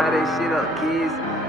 That shit up, kids.